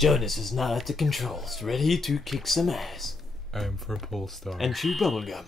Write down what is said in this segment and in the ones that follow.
Jonas is not at the controls, ready to kick some ass I am for Polestar. and chew bubblegum.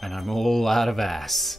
and I'm all out of ass.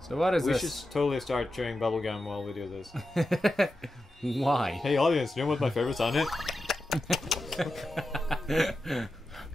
So what is We this? should totally start chewing bubblegum while we do this. Why? hey audience, you know what my favorite sound is?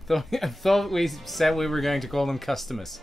Thought- I thought we said we were going to call them customers.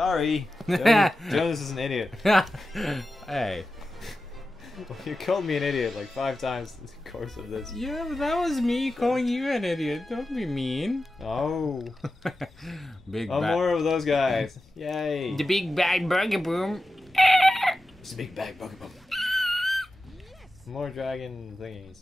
Sorry. Jonas, Jonas is an idiot. hey. You called me an idiot like five times in the course of this. Yeah, but that was me calling you an idiot. Don't be mean. Oh. Big Oh, bad. more of those guys. Yay. The big bad burger boom. It's a big bag bucket boom. More dragon thingies.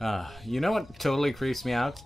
Uh, you know what totally creeps me out?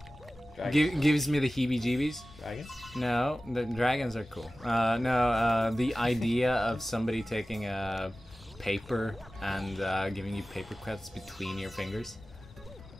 Dragon. Gi- gives me the heebie-jeebies. Dragons? No, the dragons are cool. Uh, no, uh, the idea of somebody taking a paper and uh, giving you paper cuts between your fingers.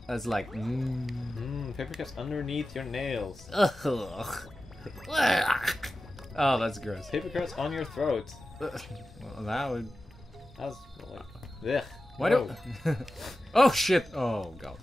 That's like, mm, Mmm, paper cuts underneath your nails. ugh. oh, that's gross. Paper cuts on your throat. Well, that would. That's like. Ugh. Why Whoa. don't? oh shit! Oh god.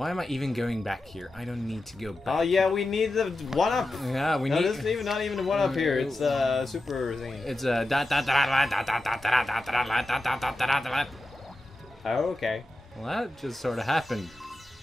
Why am I even going back here? I don't need to go back. Oh yeah, we need the one up. yeah, we No, need. this isn't even not even a one up here. It's uh super thingy. It's a da da da da da da da da da da da da da da da da da. Oh, okay. Well, that just sort of happened.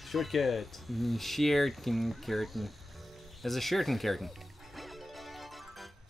Shortcut. Shirten curtain. There's a shirten curtain.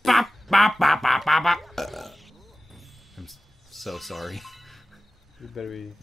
Bop, bop, bop, bop, bop, bop. I'm so sorry. You better be.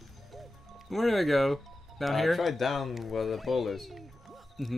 Where do I go? Down Uh, here? try down where the pole is.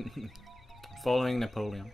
Following Napoleon.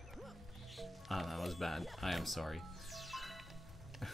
Oh, that was bad. I am sorry.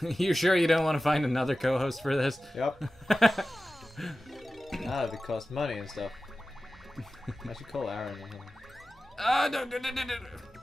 you sure you don't want to find another co-host for this? Yep. ah, they cost money and stuff. I should call Aaron. Ah, no, no, no, no, no.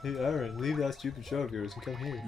Hey Aaron, leave that stupid show of yours and come here.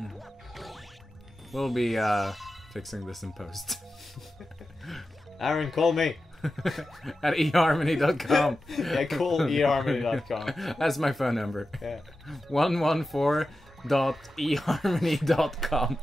We'll be uh, fixing this in post. Aaron, call me. At eharmony.com. Yeah, call eharmony.com. That's my phone number. Yeah. 114.eharmony.com.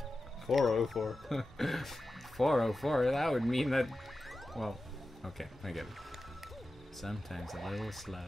404. 404, that would mean that. Well, okay, I get it. Sometimes a little slow.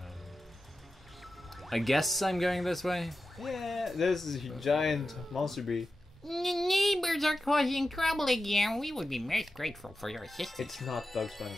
I guess I'm going this way. Yeah, there's this giant monster bee. The neighbors are causing trouble again. We would be most grateful for your assistance. It's not Bugs Bunny.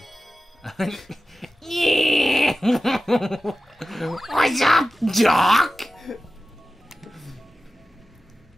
Yeah! What's up, Doc?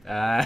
Uh,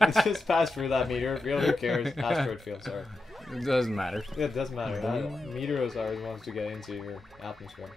It's just passed through that meteor field. Who cares? Asteroid field, sorry. it doesn't matter. Yeah, it doesn't matter. Uh, meteors are the ones to get into your atmosphere.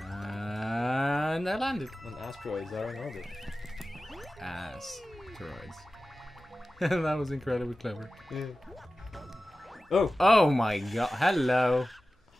And I landed. And asteroids are in orbit. Asteroids. that was incredibly clever. Yeah. Oh, Oh my god. Hello.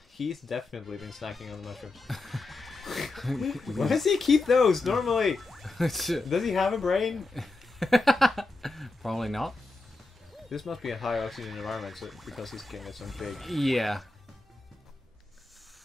he's definitely been snacking on the mushrooms. Why does he keep those normally? Does he have a brain? Probably not. This must be a high oxygen environment so, because he's getting it so big. Yeah.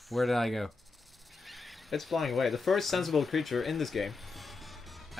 Where did I go? It's flying away. The first sensible creature in this game.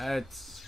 It's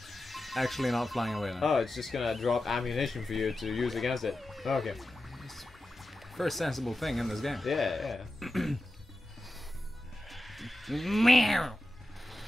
actually not flying away now. Oh, it's just gonna drop ammunition for you to use against it. Okay. First sensible thing in this game. Yeah, yeah. Meow.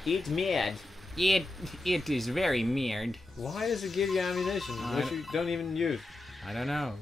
Eat mad. It, it is very weird. Why does it give you ammunition I which you don't even use? I don't know.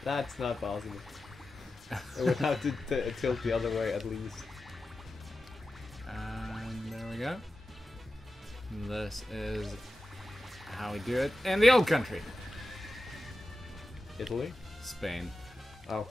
That's not possible. It would have to t- tilt the other way at least. And there we go. This is how we do it in the old country. Italy? Spain. Oh.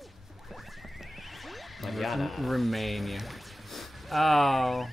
R- Manana. Romania. Oh,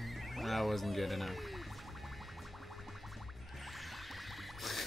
that wasn't good enough.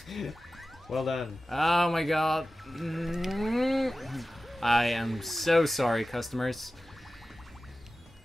Well done. Oh my god. Mm. I am so sorry, customers.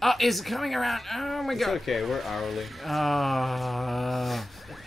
Oh, is it coming around? Oh my It's god. okay, we're hourly. Uh,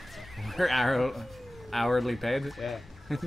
we're hour, hourly paid. Yeah.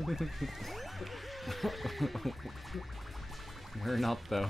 We're not though.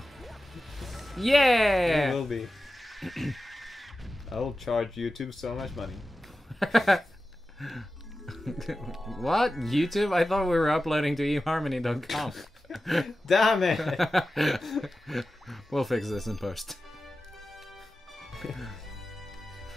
Yeah! Yeah. will be. I will charge YouTube so much money. what? YouTube? I thought we were uploading to eharmony.com. Damn it! we'll fix this in post.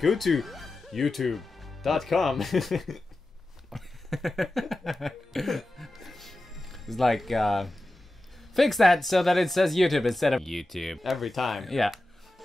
Go to YouTube.com. it's like, uh, fix that so that it says YouTube instead of YouTube. Every time. Yeah.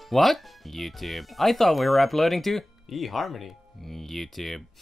What? YouTube. I thought we were uploading to eHarmony. YouTube.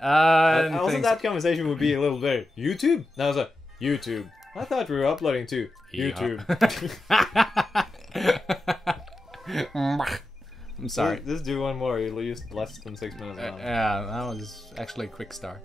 Uh, also, things- that conversation would be a little bit YouTube. Now it's like YouTube. I thought we were uploading to YouTube. I'm sorry. Let's, let's do one more. You'll use less than six minutes Uh, long. yeah, that was actually a quick start.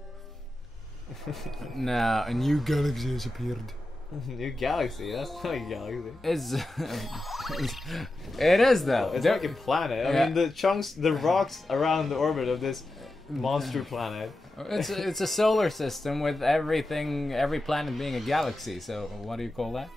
Now, a new galaxy has appeared. New galaxy. That's not a galaxy. Is it is though. It's There- like a planet. I Yeah. mean, the chunks, the rocks around the orbit of this monster planet. it's a, it's a solar system with everything, every planet being a galaxy. So what do you call that?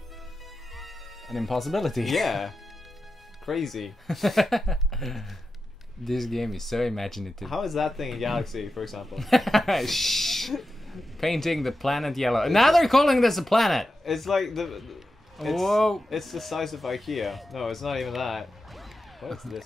An impossibility. Yeah. Crazy. this game is so imaginative. How is that thing a galaxy, for example? Shh. Painting the planet yellow. Now they're calling this a planet. It's like the. It's, Whoa. It's the size of IKEA. No, it's not even that. What's this?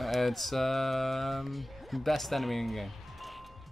Uh, it's um best enemy in game.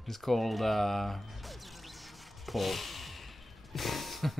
It's called uh Paul.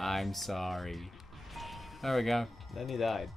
I'm sorry. There we go. Then he died.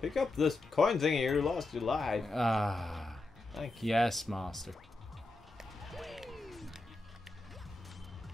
Pick up this coin thingy you lost your life. Ah, Thank you. yes, master.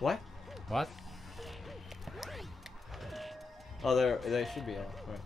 What? What? Oh, there, they should be. Right.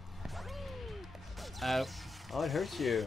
Oh, Oh, it hurts you.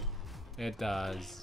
it does.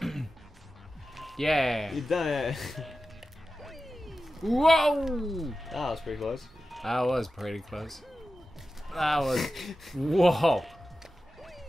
yeah. You done it. Whoa! that was pretty close. That was pretty close. That was. Whoa!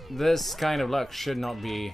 This kind of luck should not be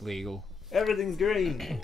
legal. Everything's green.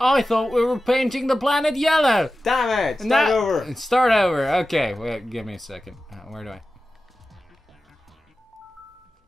I thought we were painting the planet yellow! Damn it! Start over. Start over. Okay, wait, give me a second. Uh, Where do I?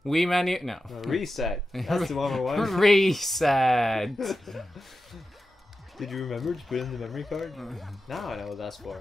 We menu. No. No, reset. That's the one we want. Reset. Did you remember to put in the memory card? Now I know what that's for.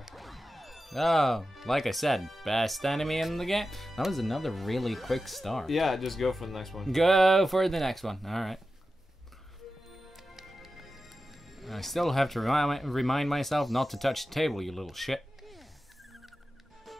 Oh, like I said, best enemy in the game. That was another really quick start. Yeah, just go for the next one. Go for the next one. All right. I still have to remind, remind myself not to touch the table, you little shit.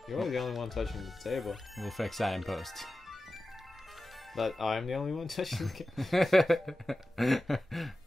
You're the only one touching the table. We'll fix that in post. But I'm the only one touching the.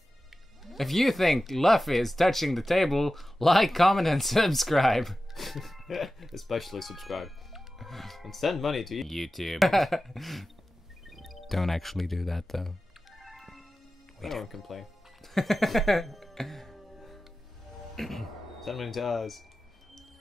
if you think Luffie is touching the table, like, comment, and subscribe. Especially subscribe. And send money to YouTube. Don't actually do that though. I don't complain. Send money to us.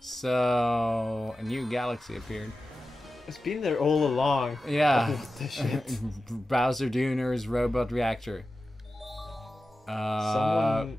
so, a new galaxy appeared. It's been there all along. Yeah. What the shit? Bowser Jr.'s robot reactor. Uh, Someone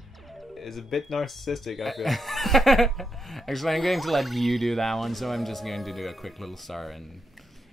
is a bit narcissistic, I feel. Actually, I'm going to let you do that one, so I'm just going to do a quick little star. And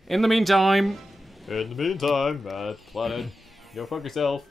in the meantime, In the meantime, Mad Planet, go fuck yourself.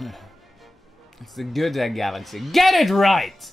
it's the good Egg Galaxy. Get it right!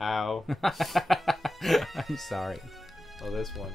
Ow. I'm sorry. Oh, this one.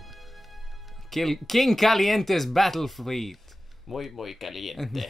Kill King Kaliente's battle fleet. Muy, muy caliente.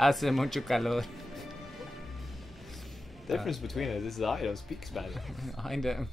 Hace mucho calor. difference between it is I don't speak Spanish. I don't.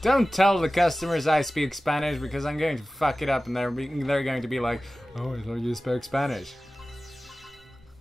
Don't tell the customers I speak Spanish because I'm going to fuck it up and they're they're going to be like, "Oh, I thought you spoke Spanish."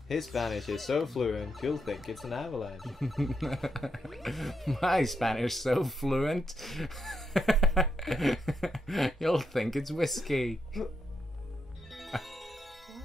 His Spanish is so fluent, you'll think it's an avalanche. My Spanish so fluent. You'll think it's whiskey.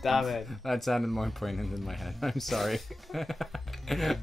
Damn it. That sounded more poignant in my head. I'm sorry.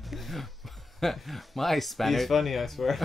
My Spanish. He's funny, I swear.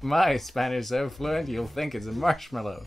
my Spanish is so fluent, you'll think it's a marshmallow.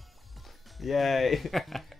Yay.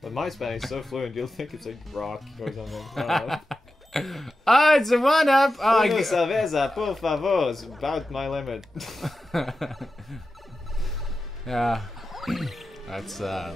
But my Spanish is so fluent, you'll think it's a rock or something. Oh, it's a one up. Oh, I Una cerveza, por favor. It's about my limit. Yeah. that's uh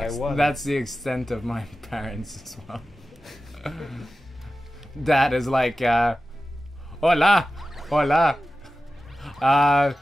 I that's, that's the extent of my parents as well. Dad is like uh Hola, hola. Uh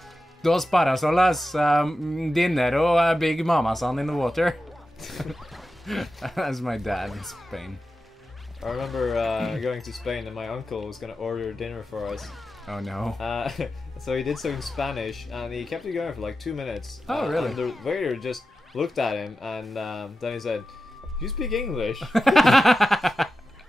dos parasolas, um, dinner och uh, Big Mama son in the water. That's my dad in Spain. I remember uh, going to Spain and my uncle was gonna order dinner for us. Oh no. Uh, so he did so in Spanish, and he kept it going for like two minutes. Oh, Uh, really? And the waiter just looked at him, and um, then he said, "You speak English?"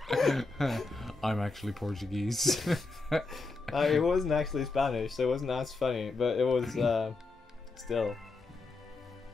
I'm actually Portuguese. uh, it wasn't actually Spanish, so it wasn't as funny, but it was uh, still.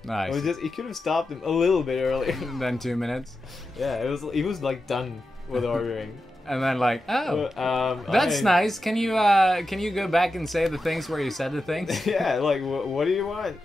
It nice. was just he could have stopped him a little bit earlier. then two minutes, yeah, it was. He was like done with ordering. And then like, oh, um, that's I- nice. Can you uh, can you go back and say the things where you said the things? Yeah, like wh- what do you want?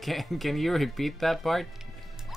can can you repeat that part?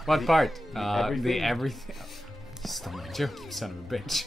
What The- part? the uh, everything? The everything. You stole my joke, son of a bitch.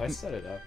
I set it up.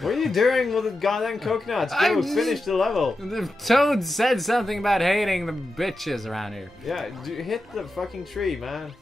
what are you doing with the goddamn coconuts? Go I'm- finish the level. The toad said something about hating the bitches around here. Yeah, do, hit the fucking tree, man.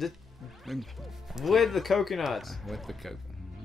Just- with the coconuts. With the coke.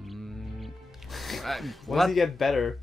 Mm, uh, Once what? you get better,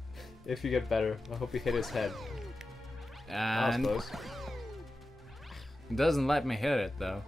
if you get better, I hope you hit his head. And doesn't let me hit it though.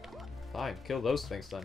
Fine, kill those things then.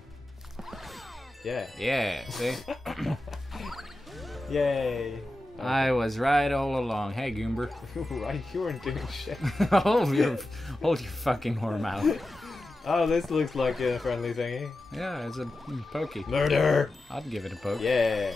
Yeah. Yeah, see? Yay. I was right all along. Hey, Goomber. right, you weren't doing shit. hold your, hold your fucking whore mouth. Oh, this looks like a friendly thingy. Yeah, it's a mm, pokey. Murder! I'd give it a poke. Yeah.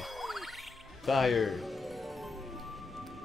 Fired.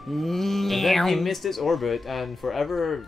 And then he missed his orbit and forever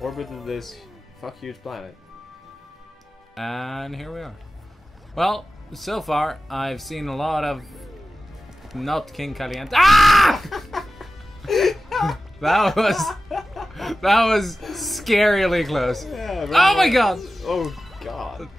orbited this fuck huge planet. And here we are. Well, so far I've seen a lot of not King Kaliente. Ah! that was that was scarily close. Yeah, Oh my god! Oh god.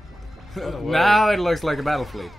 Now it looks like a battle fleet.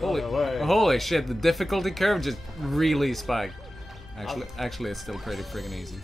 Holy, holy shit! The difficulty curve just really spiked. Actually, actually, it's still pretty friggin' easy.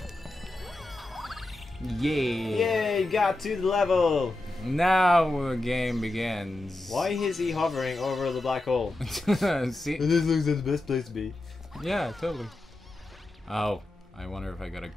Yeah. Yay, got to the level! Now the game begins. Why is he hovering over the black hole? See? This looks like the best place to be. Yeah, totally. Oh, I wonder if I gotta.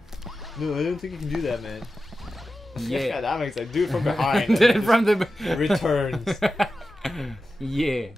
No, I don't think you can do that, man. Yeah, that makes sense. Do it from behind. Did it from the Returns. yeah.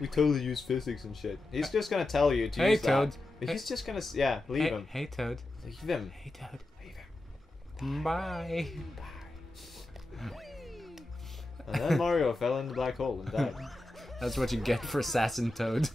We totally use physics and shit. He's just gonna tell you to Hey, use that. Toad. He's just gonna, yeah, leave Hey, him. hey, Toad. Leave him. Hey, Toad. Leave him. Bye. And then Mario fell in the black hole and died. That's what you get for Assassin Toad.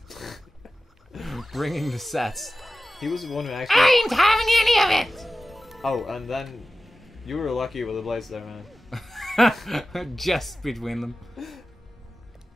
Bringing the sats. He was the one who actually. I ain't having any of it! Oh, and then you were lucky with the blades there, man. Just between them.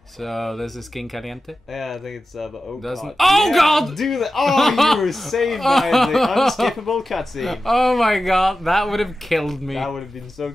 So there's this is King Kaliente. Yeah, I think it's uh, but oh Doesn't- god. Oh, Yeah, God! Do that! Oh, you were saved by the unskippable cutscene. Oh my god, that would have killed me. That would have been so.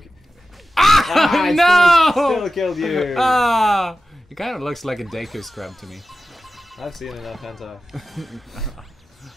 Ah, Ah, no! Still, still killed you. Ah, it kind of looks like a Deku scrub to me. I've seen enough hentai.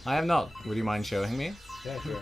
I am not. Would you mind showing me? Yeah, sure.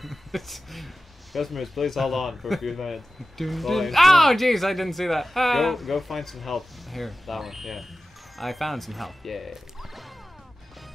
Customers, please hold on for a few minutes. Dun, Well, dun. it's Oh, jeez, I didn't see that. Ah. Go, go find some help. Here, That one, yeah, I found some help. yeah.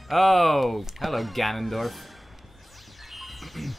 Oh, hello, Ganondorf.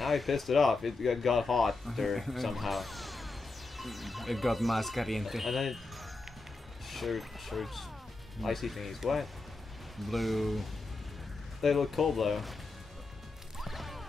Now he pissed it off. It got- got hot there somehow, It got más caliente. and then shirts, icy thingies. What? Blue. They look cold though.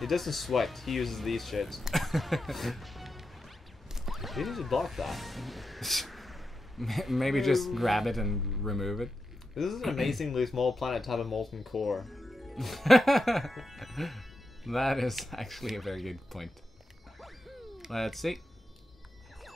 He doesn't sweat. He uses these shits. He needs to block that. Maybe just grab it and remove it. This is an amazingly small planet to have a molten core. that is actually a very good point. Let's see.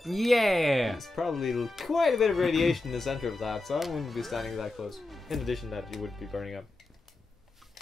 Yeah! It's probably quite a bit of radiation in the center of that, so I wouldn't be standing that close. In addition, that you would be burning up.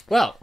Well,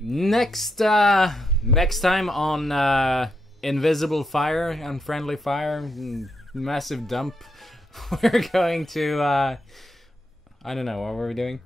next uh next time on uh Invisible Fire, Unfriendly Fire, mm, Massive Dump, we're going to uh I don't know, what were we doing?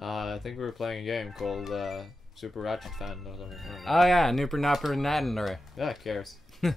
Uh, I think we were playing a game called uh, Super Ratchet fan I mean. Oh yeah, Nooper Nopper Nadler. Yeah, cares.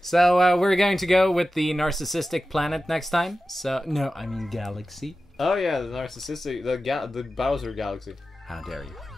So uh, we're going to go with the narcissistic planet next time. So no, I mean galaxy. Oh yeah, the narcissistic, the ga- the Bowser Galaxy. How dare you?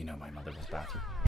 You know my mother was bathroom.